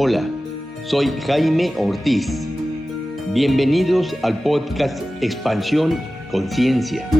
Hola, soy Jaime Ortiz. Bienvenidos al podcast Expansión Conciencia.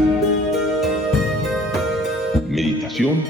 Meditación,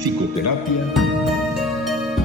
psicoterapia,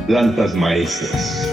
plantas maestras.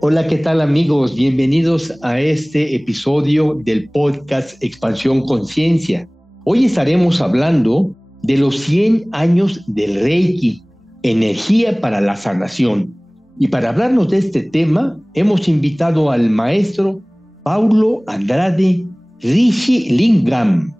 Hola, ¿qué tal amigos? Bienvenidos a este episodio del podcast Expansión Conciencia. Hoy estaremos hablando de los 100 años del Reiki, energía para la sanación. Y para hablarnos de este tema, hemos invitado al maestro Paulo Andrade Rishi Lingam.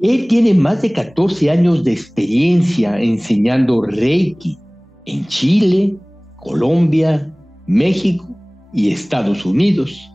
Él tiene más de 14 años de experiencia enseñando Reiki en Chile, Colombia, México y Estados Unidos.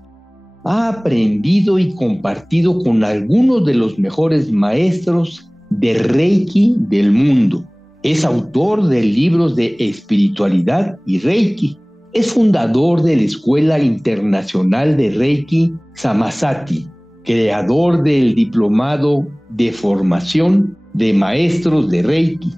Ha aprendido y compartido con algunos de los mejores maestros de Reiki del mundo. Es autor de libros de espiritualidad y Reiki. Es fundador de la Escuela Internacional de Reiki Samasati, creador del diplomado de formación de maestros de Reiki.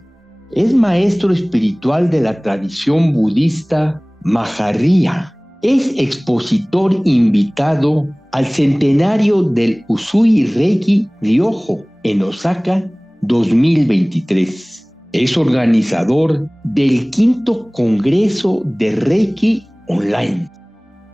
Es maestro espiritual de la tradición budista Maharya. Es expositor invitado al centenario del Usui Reiki Ryojo en Osaka 2023. Es organizador del quinto Congreso de Reiki Online.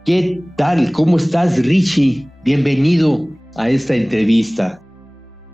¿Qué tal? ¿Cómo estás, Richie? Bienvenido a esta entrevista.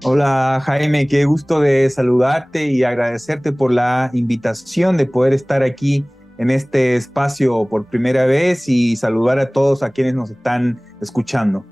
Hola Jaime, qué gusto de saludarte y agradecerte por la invitación de poder estar aquí en este espacio por primera vez y saludar a todos a quienes nos están escuchando.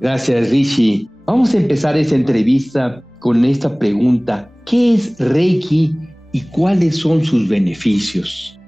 Gracias, Richie. Vamos a empezar esta entrevista con esta pregunta. ¿Qué es Reiki y cuáles son sus beneficios?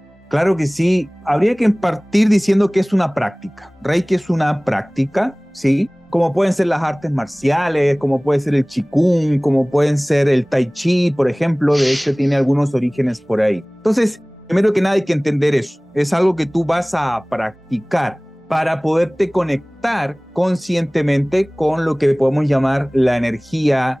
Claro que sí. Habría que partir diciendo que es una práctica. Reiki es una práctica, ¿sí? Como pueden ser las artes marciales, como puede ser el Qigong, como pueden ser el Tai Chi, por ejemplo. De hecho, tiene algunos orígenes por ahí. Entonces, primero que nada hay que entender eso. Es algo que tú vas a practicar para poderte conectar conscientemente con lo que podemos llamar la energía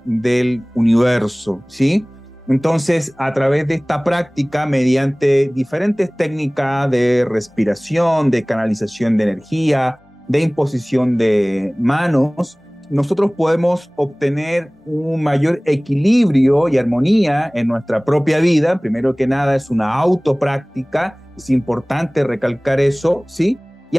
del universo, ¿sí? Entonces, a través de esta práctica, mediante diferentes técnicas de respiración, de canalización de energía, de imposición de manos, nosotros podemos obtener un mayor equilibrio y armonía en nuestra propia vida. Primero que nada, es una autopráctica, es importante recalcar eso, ¿sí? Y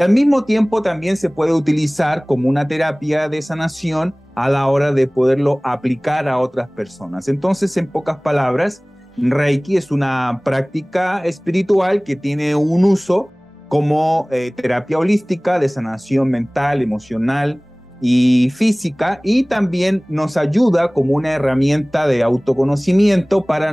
al mismo tiempo también se puede utilizar como una terapia de sanación a la hora de poderlo aplicar a otras personas. Entonces, en pocas palabras, Reiki es una práctica espiritual que tiene un uso como eh, terapia holística de sanación mental, emocional y física y también nos ayuda como una herramienta de autoconocimiento para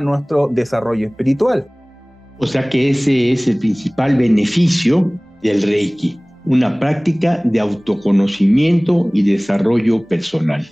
nuestro desarrollo espiritual. O sea que ese es el principal beneficio del Reiki, una práctica de autoconocimiento y desarrollo personal.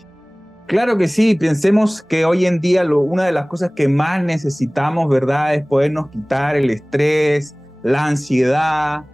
Claro que sí, pensemos que hoy en día una de las cosas que más necesitamos, ¿verdad?, es podernos quitar el estrés, la ansiedad,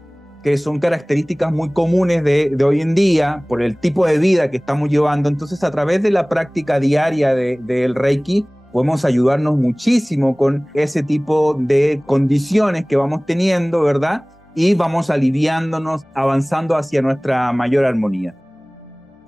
que son características muy comunes de, hoy en día por el tipo de vida que estamos llevando. Entonces, a través de la práctica diaria del de, Reiki, podemos ayudarnos muchísimo con ese tipo de condiciones que vamos teniendo, ¿verdad? Y vamos aliviándonos, avanzando hacia nuestra mayor armonía.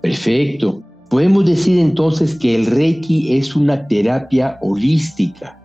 Perfecto. Podemos decir entonces que el Reiki es una terapia holística,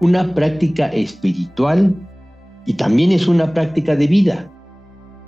una práctica espiritual y también es una práctica de vida.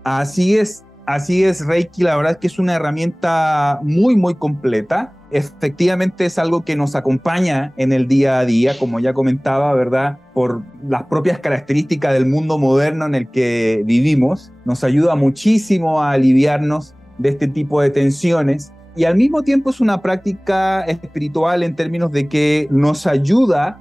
Así es, así es Reiki, la verdad es que es una herramienta muy, muy completa efectivamente es algo que nos acompaña en el día a día, como ya comentaba, ¿verdad? Por las propias características del mundo moderno en el que vivimos, nos ayuda muchísimo a aliviarnos de este tipo de tensiones y al mismo tiempo es una práctica espiritual en términos de que nos ayuda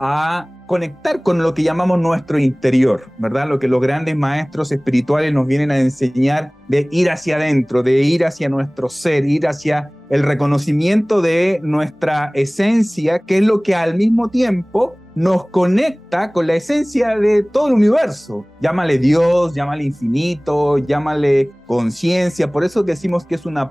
a conectar con lo que llamamos nuestro interior, ¿verdad? Lo que los grandes maestros espirituales nos vienen a enseñar de ir hacia adentro, de ir hacia nuestro ser, ir hacia el reconocimiento de nuestra esencia, que es lo que al mismo tiempo nos conecta con la esencia de todo el universo. Llámale Dios, llámale infinito, llámale conciencia. Por eso decimos que es una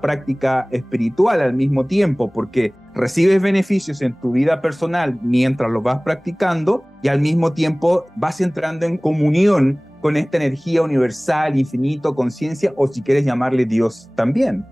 práctica espiritual al mismo tiempo, porque recibes beneficios en tu vida personal mientras lo vas practicando y al mismo tiempo vas entrando en comunión con esta energía universal, infinito, conciencia, o si quieres llamarle Dios también.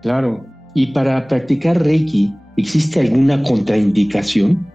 Claro. Y para practicar Reiki, ¿existe alguna contraindicación?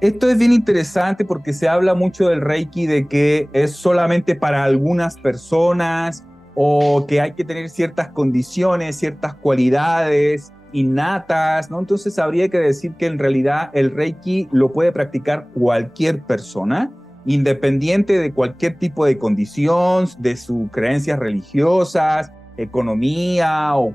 Esto es bien interesante porque se habla mucho del Reiki de que es solamente para algunas personas o que hay que tener ciertas condiciones, ciertas cualidades innatas, ¿no? Entonces habría que decir que en realidad el Reiki lo puede practicar cualquier persona, independiente de cualquier tipo de condición, de sus creencias religiosas, economía o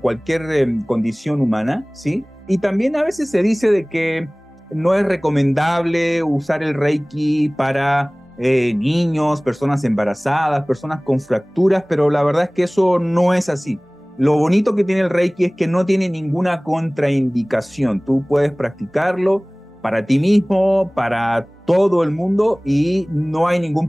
cualquier em, condición humana, ¿sí? Y también a veces se dice de que no es recomendable usar el Reiki para eh, niños, personas embarazadas, personas con fracturas, pero la verdad es que eso no es así. Lo bonito que tiene el Reiki es que no tiene ninguna contraindicación. Tú puedes practicarlo para ti mismo, para todo el mundo y no hay ningún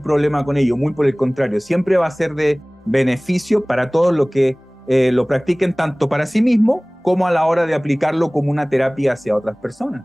problema con ello. Muy por el contrario, siempre va a ser de beneficio para todos los que eh, lo practiquen tanto para sí mismo como a la hora de aplicarlo como una terapia hacia otras personas.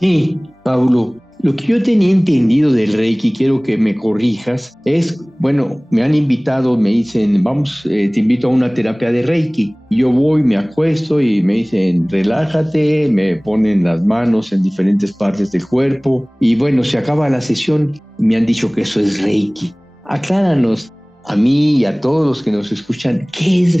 Sí, Pablo, lo que yo tenía entendido del Reiki, quiero que me corrijas, es, bueno, me han invitado, me dicen, vamos, eh, te invito a una terapia de Reiki. Yo voy, me acuesto y me dicen, relájate, me ponen las manos en diferentes partes del cuerpo y bueno, se acaba la sesión, me han dicho que eso es Reiki. Acláranos, a mí y a todos los que nos escuchan, ¿qué es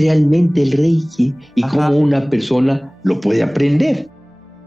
realmente el Reiki y cómo una persona lo puede aprender?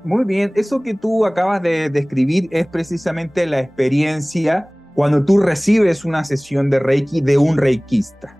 Muy bien, eso que tú acabas de describir es precisamente la experiencia cuando tú recibes una sesión de Reiki de un reikista.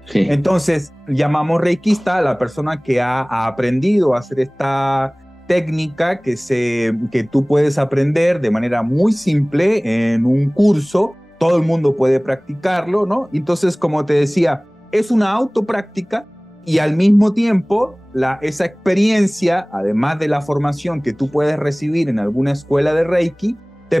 Entonces, llamamos reikista a la persona que ha, aprendido a hacer esta técnica que, se, que tú puedes aprender de manera muy simple en un curso. Todo el mundo puede practicarlo, ¿no? Entonces, como te decía, es una autopráctica y al mismo tiempo la, esa experiencia, además de la formación que tú puedes recibir en alguna escuela de Reiki, te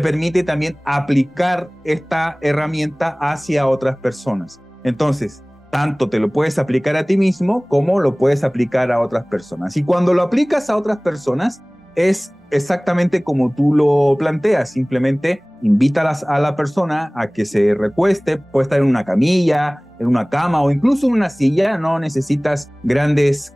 permite también aplicar esta herramienta hacia otras personas. Entonces, tanto te lo puedes aplicar a ti mismo como lo puedes aplicar a otras personas. Y cuando lo aplicas a otras personas, es exactamente como tú lo planteas, simplemente invita a la persona a que se recueste, puede estar en una camilla, en una cama o incluso en una silla, no necesitas grandes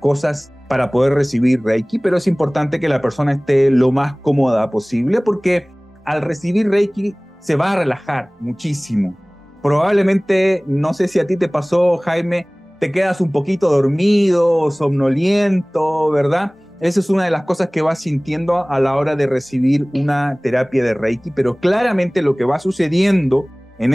cosas para poder recibir Reiki, pero es importante que la persona esté lo más cómoda posible porque al recibir Reiki se va a relajar muchísimo. Probablemente, no sé si a ti te pasó, Jaime, te quedas un poquito dormido, somnoliento, ¿verdad? Esa es una de las cosas que vas sintiendo a la hora de recibir una terapia de Reiki, pero claramente lo que va sucediendo en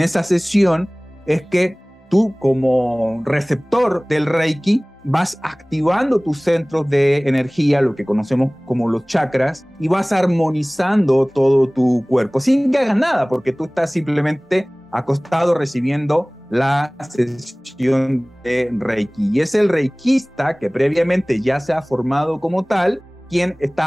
esa sesión es que tú como receptor del Reiki vas activando tus centros de energía, lo que conocemos como los chakras, y vas armonizando todo tu cuerpo sin que hagas nada, porque tú estás simplemente acostado recibiendo la sesión de Reiki. Y es el reikista que previamente ya se ha formado como tal quien está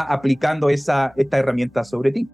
aplicando esa, esta herramienta sobre ti.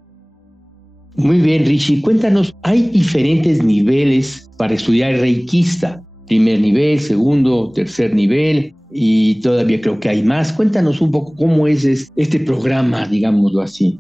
Muy bien, Richie. Cuéntanos, ¿hay diferentes niveles para estudiar reikista? Primer nivel, segundo, tercer nivel y todavía creo que hay más. Cuéntanos un poco cómo es este programa, digámoslo así.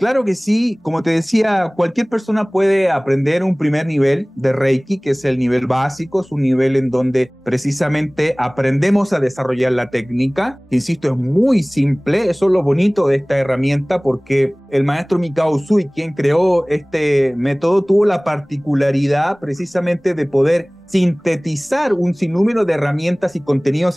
Claro que sí, como te decía, cualquier persona puede aprender un primer nivel de Reiki, que es el nivel básico, es un nivel en donde precisamente aprendemos a desarrollar la técnica. Insisto, es muy simple, eso es lo bonito de esta herramienta porque el maestro Mikao Usui, quien creó este método, tuvo la particularidad precisamente de poder sintetizar un sinnúmero de herramientas y contenidos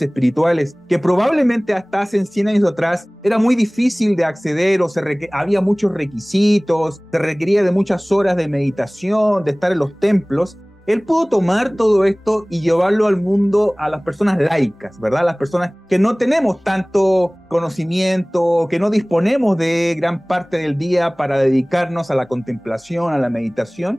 espirituales que probablemente hasta hace 100 años atrás era muy difícil de acceder o se había muchos requisitos, se requería de muchas horas de meditación, de estar en los templos. Él pudo tomar todo esto y llevarlo al mundo a las personas laicas, ¿verdad? Las personas que no tenemos tanto conocimiento, que no disponemos de gran parte del día para dedicarnos a la contemplación, a la meditación.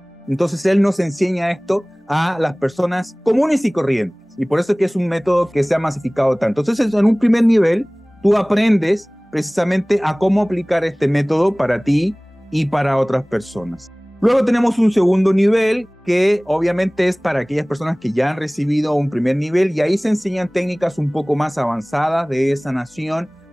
Entonces Él nos enseña esto a las personas comunes y corrientes. Y por eso es que es un método que se ha masificado tanto. Entonces, en un primer nivel, tú aprendes precisamente a cómo aplicar este método para ti y para otras personas. Luego tenemos un segundo nivel que obviamente es para aquellas personas que ya han recibido un primer nivel y ahí se enseñan técnicas un poco más avanzadas de sanación,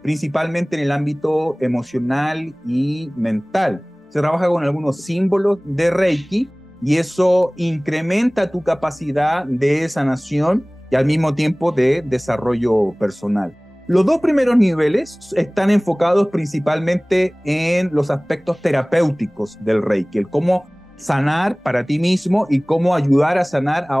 principalmente en el ámbito emocional y mental. Se trabaja con algunos símbolos de Reiki y eso incrementa tu capacidad de sanación y al mismo tiempo de desarrollo personal. Los dos primeros niveles están enfocados principalmente en los aspectos terapéuticos del Reiki, el cómo sanar para ti mismo y cómo ayudar a sanar a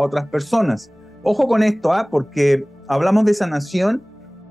otras personas. Ojo con esto, ¿ah? porque hablamos de sanación,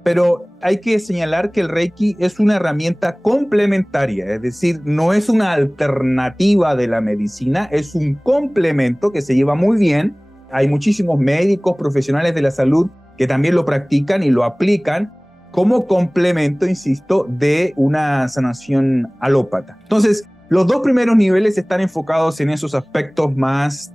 pero hay que señalar que el Reiki es una herramienta complementaria, es decir, no es una alternativa de la medicina, es un complemento que se lleva muy bien. Hay muchísimos médicos, profesionales de la salud que también lo practican y lo aplican como complemento, insisto, de una sanación alópata. Entonces, los dos primeros niveles están enfocados en esos aspectos más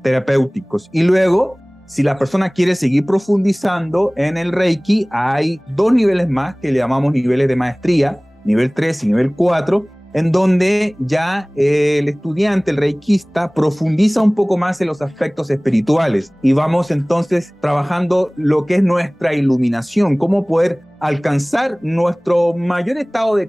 terapéuticos. Y luego, si la persona quiere seguir profundizando en el Reiki, hay dos niveles más que le llamamos niveles de maestría, nivel 3 y nivel 4, en donde ya eh, el estudiante, el reikista, profundiza un poco más en los aspectos espirituales. Y vamos entonces trabajando lo que es nuestra iluminación, cómo poder alcanzar nuestro mayor estado de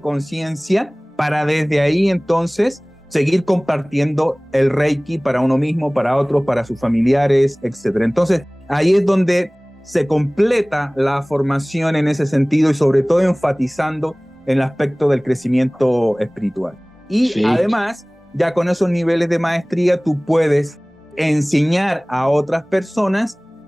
conciencia para desde ahí entonces seguir compartiendo el reiki para uno mismo, para otros, para sus familiares, etc. Entonces ahí es donde se completa la formación en ese sentido y sobre todo enfatizando en el aspecto del crecimiento espiritual. Y además, ya con esos niveles de maestría, tú puedes enseñar a otras personas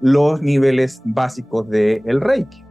los niveles básicos del el Reiki.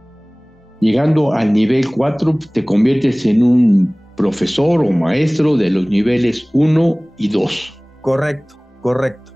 Llegando al nivel 4, te conviertes en un profesor o maestro de los niveles 1 y 2. Correcto, correcto.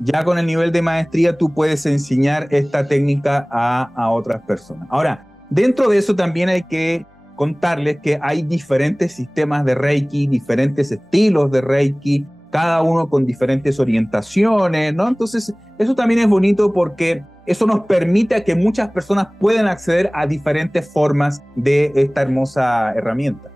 Ya con el nivel de maestría tú puedes enseñar esta técnica a, a otras personas. Ahora, dentro de eso también hay que contarles que hay diferentes sistemas de Reiki, diferentes estilos de Reiki, cada uno con diferentes orientaciones, ¿no? Entonces, eso también es bonito porque eso nos permite que muchas personas puedan acceder a diferentes formas de esta hermosa herramienta.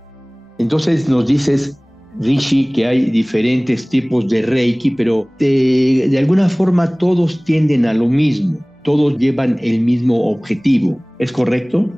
Entonces nos dices, Rishi, que hay diferentes tipos de Reiki, pero de, de alguna forma todos tienden a lo mismo, todos llevan el mismo objetivo, ¿es correcto?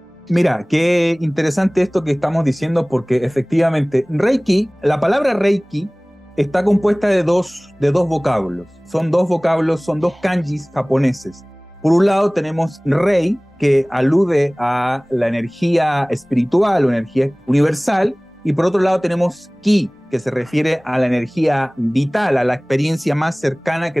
Mira, qué interesante esto que estamos diciendo porque efectivamente Reiki, la palabra Reiki está compuesta de dos, de dos vocablos. Son dos vocablos, son dos kanjis japoneses. Por un lado tenemos Rei, que alude a la energía espiritual o energía universal, y por otro lado tenemos Ki, que se refiere a la energía vital, a la experiencia más cercana que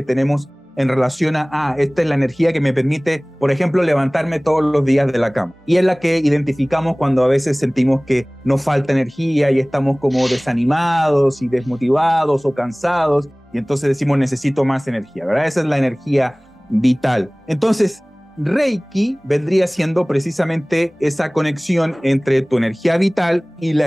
tenemos en relación a, ah, esta es la energía que me permite, por ejemplo, levantarme todos los días de la cama. Y es la que identificamos cuando a veces sentimos que nos falta energía y estamos como desanimados y desmotivados o cansados. Y entonces decimos, necesito más energía, ¿verdad? Esa es la energía vital. Entonces, Reiki vendría siendo precisamente esa conexión entre tu energía vital y la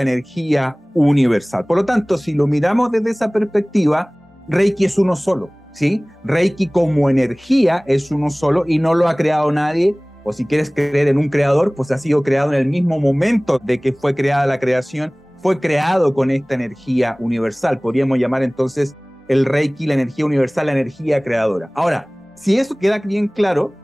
energía universal. Por lo tanto, si lo miramos desde esa perspectiva, Reiki es uno solo. ¿sí? Reiki como energía es uno solo y no lo ha creado nadie. O si quieres creer en un creador, pues ha sido creado en el mismo momento de que fue creada la creación, fue creado con esta energía universal. Podríamos llamar entonces el Reiki la energía universal, la energía creadora. Ahora, si eso queda bien claro,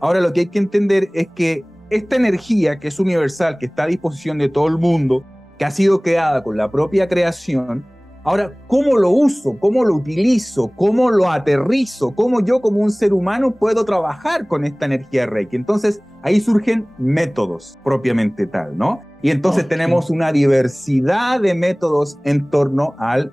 ahora lo que hay que entender es que esta energía que es universal, que está a disposición de todo el mundo, que ha sido creada con la propia creación, Ahora, ¿cómo lo uso? ¿Cómo lo utilizo? ¿Cómo lo aterrizo? ¿Cómo yo como un ser humano puedo trabajar con esta energía Reiki? Entonces, ahí surgen métodos propiamente tal, ¿no? Y entonces tenemos una diversidad de métodos en torno al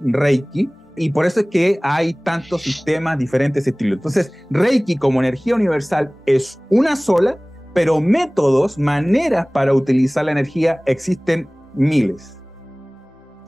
Reiki. Y por eso es que hay tantos sistemas, diferentes estilos. Entonces, Reiki como energía universal es una sola, pero métodos, maneras para utilizar la energía existen miles.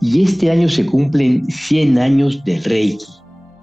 Y este año se cumplen 100 años de Reiki.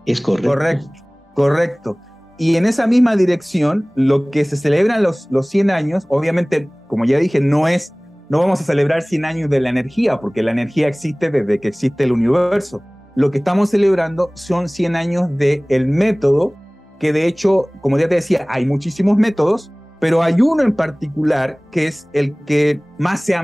¿Es correcto? Correcto, correcto. Y en esa misma dirección, lo que se celebran los, los 100 años, obviamente, como ya dije, no es, no vamos a celebrar 100 años de la energía, porque la energía existe desde que existe el universo. Lo que estamos celebrando son 100 años del el método, que de hecho, como ya te decía, hay muchísimos métodos, pero hay uno en particular que es el que más se ha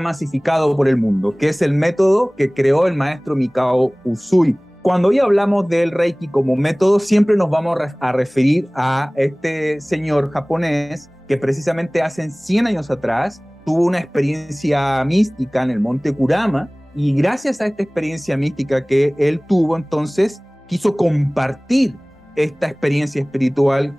masificado por el mundo, que es el método que creó el maestro Mikao Usui. cuando hoy hablamos del Reiki como método, siempre nos vamos a referir a este señor japonés que precisamente hace 100 años atrás tuvo una experiencia mística en el monte Kurama y gracias a esta experiencia mística que él tuvo, entonces quiso compartir esta experiencia espiritual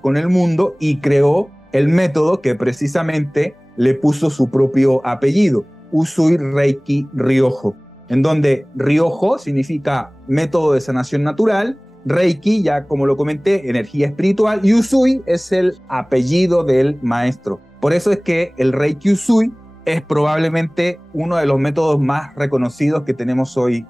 con el mundo y creó el método que precisamente le puso su propio apellido, Usui Reiki Ryojo, en donde Ryojo significa método de sanación natural, Reiki, ya como lo comenté, energía espiritual, y Usui es el apellido del maestro. Por eso es que el Reiki Usui es probablemente uno de los métodos más reconocidos que tenemos hoy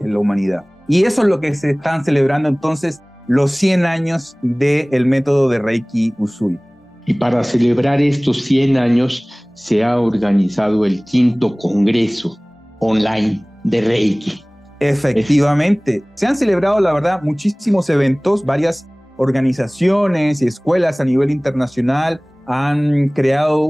en la humanidad. Y eso es lo que se están celebrando entonces los 100 años del método de Reiki Usui. Y para celebrar estos 100 años se ha organizado el quinto congreso online de Reiki. Efectivamente, se han celebrado, la verdad, muchísimos eventos, varias organizaciones y escuelas a nivel internacional han creado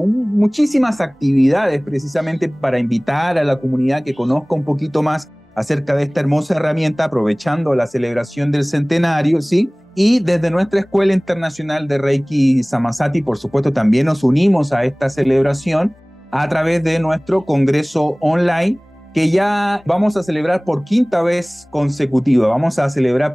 muchísimas actividades precisamente para invitar a la comunidad que conozca un poquito más acerca de esta hermosa herramienta, aprovechando la celebración del centenario, ¿sí? Y desde nuestra Escuela Internacional de Reiki Samasati, por supuesto, también nos unimos a esta celebración a través de nuestro Congreso Online, que ya vamos a celebrar por quinta vez consecutiva. Vamos a celebrar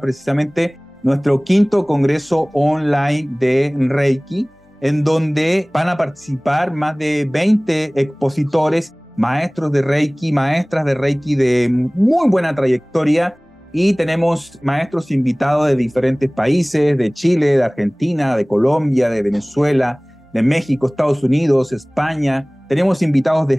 precisamente nuestro quinto Congreso Online de Reiki, en donde van a participar más de 20 expositores, maestros de Reiki, maestras de Reiki de muy buena trayectoria y tenemos maestros invitados de diferentes países, de Chile, de Argentina, de Colombia, de Venezuela, de México, Estados Unidos, España. Tenemos invitados de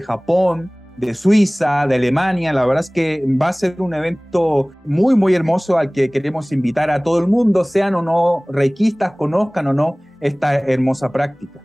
Japón, de Suiza, de Alemania. La verdad es que va a ser un evento muy, muy hermoso al que queremos invitar a todo el mundo, sean o no reikistas, conozcan o no esta hermosa práctica.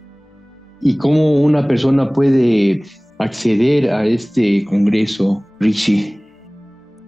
¿Y cómo una persona puede acceder a este congreso, Richie?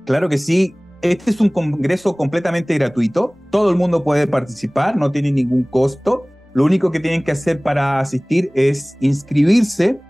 Claro que sí. Este es un congreso completamente gratuito. Todo el mundo puede participar, no tiene ningún costo. Lo único que tienen que hacer para asistir es inscribirse.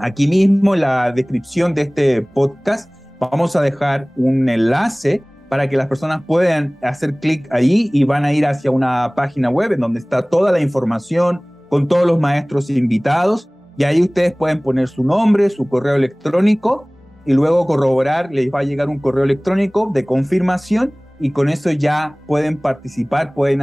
Aquí mismo en la descripción de este podcast vamos a dejar un enlace para que las personas puedan hacer clic ahí y van a ir hacia una página web en donde está toda la información con todos los maestros invitados. Y ahí ustedes pueden poner su nombre, su correo electrónico y luego corroborar, les va a llegar un correo electrónico de confirmación y con eso ya pueden participar, pueden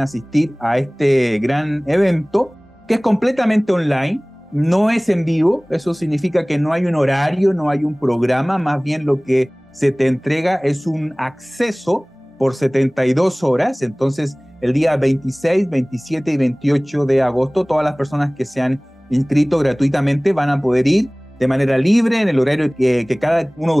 asistir a este gran evento que es completamente online, no es en vivo, eso significa que no hay un horario, no hay un programa, más bien lo que se te entrega es un acceso por 72 horas, entonces el día 26, 27 y 28 de agosto todas las personas que se han inscrito gratuitamente van a poder ir de manera libre en el horario que, cada uno de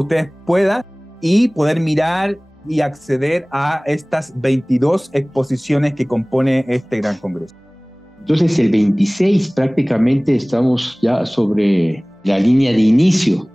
ustedes pueda y poder mirar y acceder a estas 22 exposiciones que compone este gran congreso. Entonces el 26 prácticamente estamos ya sobre la línea de inicio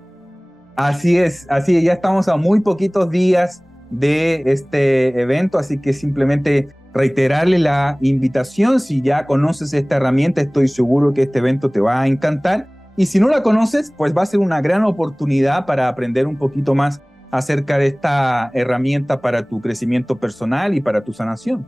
Así es, así es, ya estamos a muy poquitos días de este evento, así que simplemente reiterarle la invitación, si ya conoces esta herramienta, estoy seguro que este evento te va a encantar. Y si no la conoces, pues va a ser una gran oportunidad para aprender un poquito más acerca de esta herramienta para tu crecimiento personal y para tu sanación.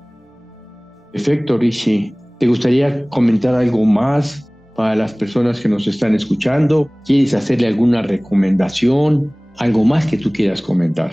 Perfecto, Rishi. ¿Te gustaría comentar algo más para las personas que nos están escuchando? ¿Quieres hacerle alguna recomendación? ¿Algo más que tú quieras comentar?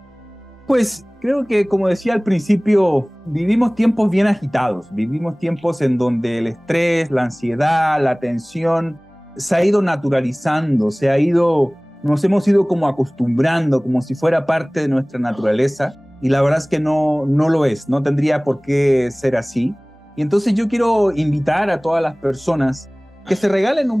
Pues creo que, como decía al principio, vivimos tiempos bien agitados, vivimos tiempos en donde el estrés, la ansiedad, la tensión se ha ido naturalizando, se ha ido, nos hemos ido como acostumbrando, como si fuera parte de nuestra naturaleza, y la verdad es que no, no lo es, no tendría por qué ser así. Y entonces yo quiero invitar a todas las personas que se regalen un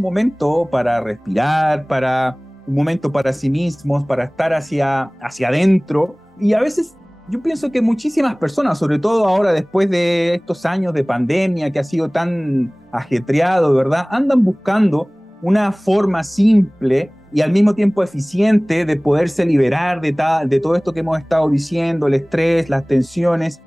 momento para respirar, para un momento para sí mismos, para estar hacia, hacia adentro. Y a veces yo pienso que muchísimas personas, sobre todo ahora después de estos años de pandemia que ha sido tan ajetreado, ¿verdad? Andan buscando una forma simple y al mismo tiempo eficiente de poderse liberar de, de todo esto que hemos estado diciendo, el estrés, las tensiones.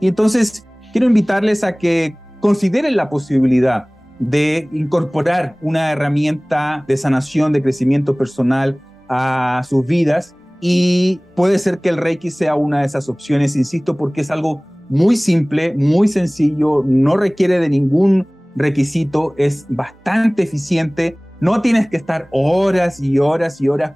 Y entonces quiero invitarles a que consideren la posibilidad de incorporar una herramienta de sanación, de crecimiento personal a sus vidas y puede ser que el Reiki sea una de esas opciones, insisto, porque es algo muy simple, muy sencillo, no requiere de ningún requisito, es bastante eficiente, no tienes que estar horas y horas y horas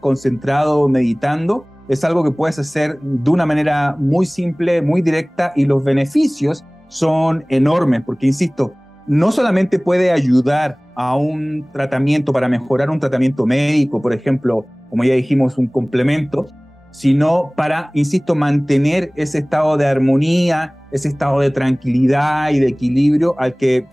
concentrado meditando, es algo que puedes hacer de una manera muy simple, muy directa y los beneficios son enormes, porque insisto, no solamente puede ayudar a un tratamiento para mejorar un tratamiento médico, por ejemplo, como ya dijimos, un complemento, sino para, insisto, mantener ese estado de armonía, ese estado de tranquilidad y de equilibrio al que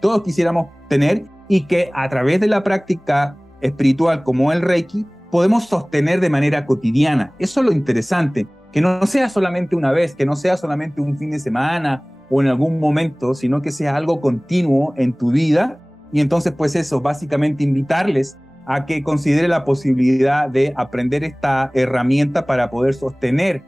todos quisiéramos tener y que a través de la práctica espiritual como el Reiki podemos sostener de manera cotidiana. Eso es lo interesante, que no sea solamente una vez, que no sea solamente un fin de semana o en algún momento, sino que sea algo continuo en tu vida. Y entonces, pues eso, básicamente invitarles a que considere la posibilidad de aprender esta herramienta para poder sostener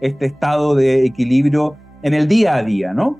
este estado de equilibrio en el día a día, ¿no?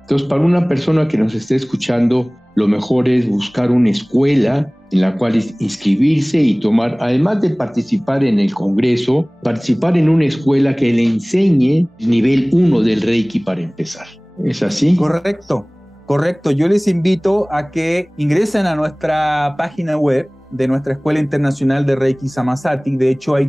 Entonces, para una persona que nos esté escuchando, lo mejor es buscar una escuela en la cual inscribirse y tomar, además de participar en el Congreso, participar en una escuela que le enseñe nivel 1 del Reiki para empezar. ¿Es así? Correcto, correcto. Yo les invito a que ingresen a nuestra página web de nuestra Escuela Internacional de Reiki Samasati. De hecho, ahí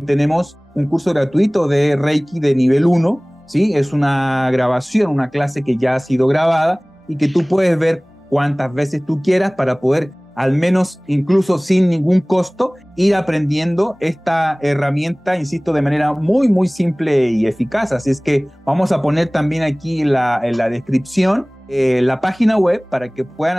tenemos un curso gratuito de Reiki de nivel 1. ¿sí? Es una grabación, una clase que ya ha sido grabada y que tú puedes ver cuantas veces tú quieras para poder al menos incluso sin ningún costo, ir aprendiendo esta herramienta, insisto, de manera muy, muy simple y eficaz. Así es que vamos a poner también aquí en la, descripción eh, la página web para que puedan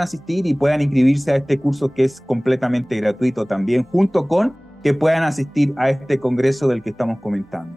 asistir y puedan inscribirse a este curso que es completamente gratuito también, junto con que puedan asistir a este congreso del que estamos comentando.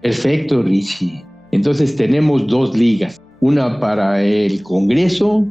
Perfecto, Richie. Entonces tenemos dos ligas, una para el congreso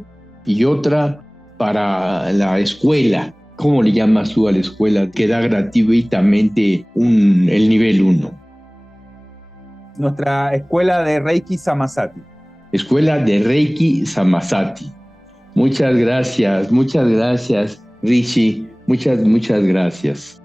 y otra para la escuela. ¿Cómo le llamas tú a la escuela que da gratuitamente un, el nivel 1? Nuestra escuela de Reiki Samasati. Escuela de Reiki Samasati. Muchas gracias, muchas gracias, Rishi. Muchas, muchas gracias.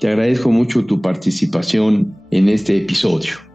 Te agradezco mucho tu participación en este episodio.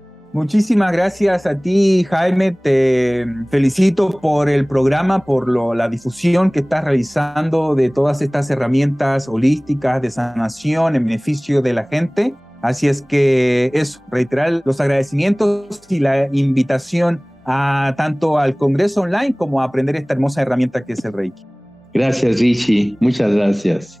Muchísimas gracias a ti, Jaime. Te felicito por el programa, por la difusión que estás realizando de todas estas herramientas holísticas de sanación en beneficio de la gente. Así es que eso, reiterar los agradecimientos y la invitación a tanto al Congreso Online como a aprender esta hermosa herramienta que es el Reiki. Gracias, Richie. Muchas gracias.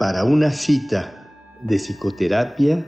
Para una cita de psicoterapia,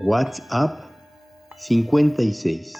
WhatsApp 56,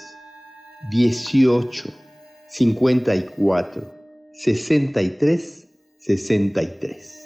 18, 54, 63, 63.